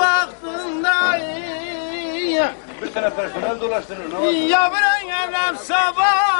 vaktında Bir sene personel dolaştırır ne var? Yavran elem sabah.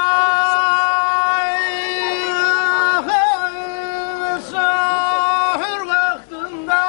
Sahur vaktında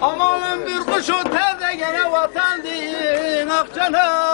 Amanın bir kuş otelde gene vatan din Akçanar ah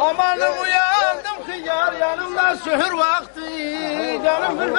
Amanım uyandım hıyar yanımda sühür vakti. Canım bülbül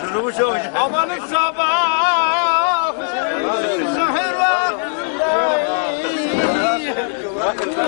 Şunu çok sabah Zahir vakti.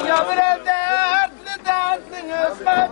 Ya bir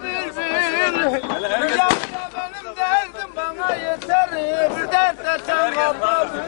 bülbül Ya bir benim derdim bana yeter. Bir dert de sen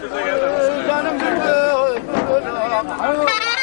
bülbül Canım bülbül bülbül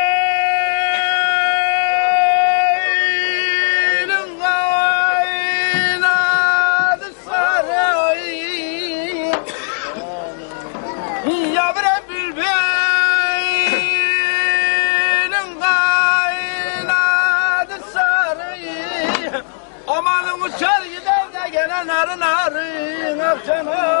gene narı narın akşama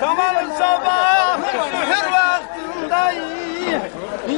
Tamam sabah mühür vaktindeyim.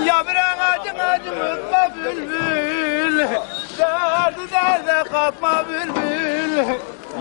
Ya bir acım acım ötme bülbül. Derdi derde katma bülbül.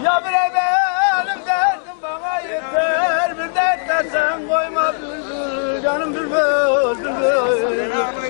Ya bir benim derdim bana yeter. Bir dert de sen koyma bülbül Canım bülbül bülbül